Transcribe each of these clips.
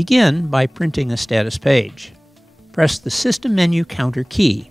Begin by printing a status page. Press the System menu Counter key.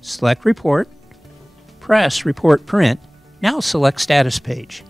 Select Report. Press Report Print. Now select Status Page.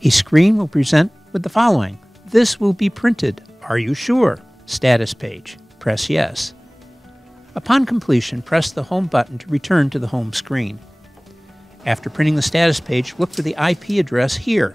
A screen will present with the following. This will be printed. Are you sure? Status page. Press Yes. Upon completion, press the Home button to return to the home screen. After printing the status page, look for the IP address here.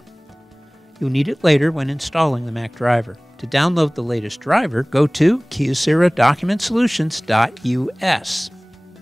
You'll need it later when installing the Mac driver. To download the latest driver, go to kyocera-document-solutions.us.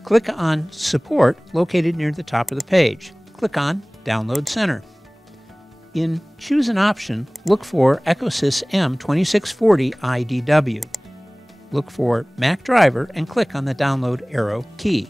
Click on Support located near the top of the page. Click on Download Center. In Choose an Option, look for EcoSys M2640 IDW. Look for Mac Driver and click on the Download arrow key.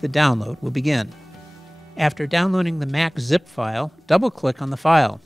The download will begin. After downloading the Mac zip file, double-click on the file.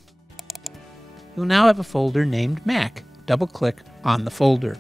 You'll now have a folder named Mac. Double-click on the folder.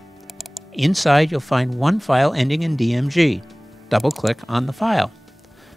Inside, you'll find one file ending in DMG. Double-click on the file.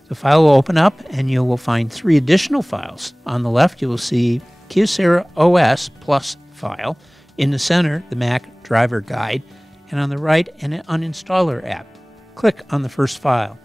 The file will open up and you will find three additional files. On the left, you will see Kyocera OS Plus file. In the center, the Mac driver guide. And on the right, an uninstaller app. Click on the first file.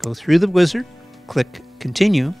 Go through the wizard click Continue,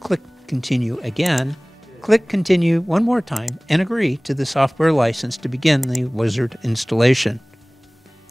click Continue again, click Continue one more time, and agree to the software license to begin the Wizard installation.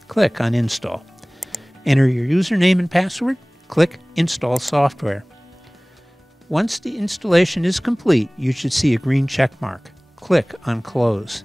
Click on Install. Enter your username and password, click Install Software. Once the installation is complete, you should see a green check mark. Click on Close.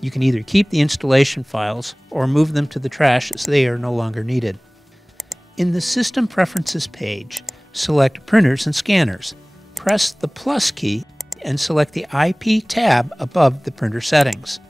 You can either keep the installation files or move them to the trash as they are no longer needed. In the System Preferences page, select Printers and Scanners. Press the plus key and select the IP tab above the printer settings.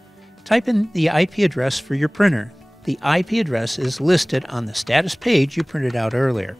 Type in the IP address for your printer. The IP address is listed on the status page you printed out earlier.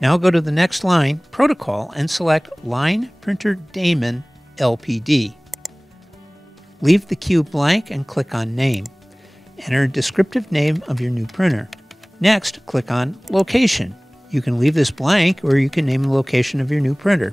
Now go to the next line, Protocol, and select Line Printer Daemon LPD. Leave the queue blank and click on Name. Enter a descriptive name of your new printer. Next, click on Location. You can leave this blank or you can name the location of your new printer.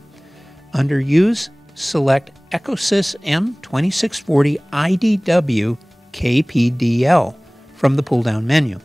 Under Use, select EcoSys M2640 IDW KPDL from the pull-down menu.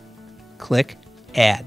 Click Add.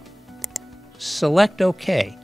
Select OK.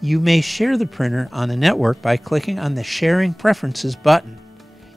You may share the printer on the network by clicking on the Sharing Preferences button.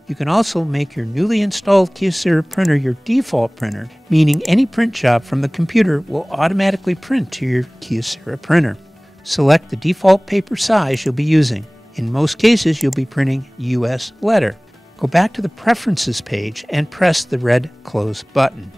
You can also make your newly installed Kyocera printer your default printer, meaning any print job from the computer will automatically print to your Kyocera printer. Select the default paper size you'll be using. In most cases, you'll be printing US letter. Go back to the Preferences page and press the red Close button.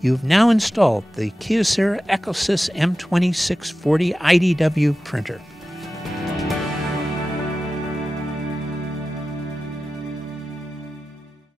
You've now installed the Kyocera EcoSys M2640 IDW printer.